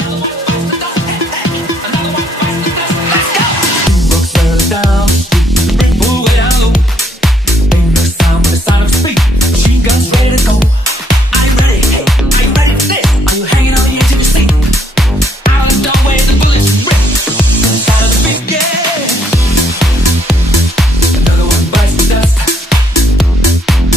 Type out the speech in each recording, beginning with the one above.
Another one.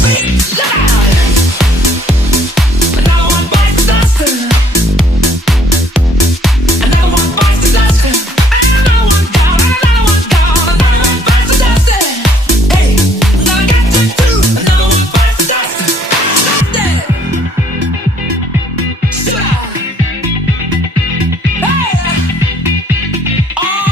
Shut up!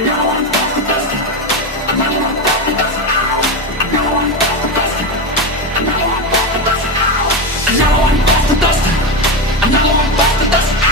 Another one bites the dust. Another one bites the dust.